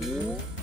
Música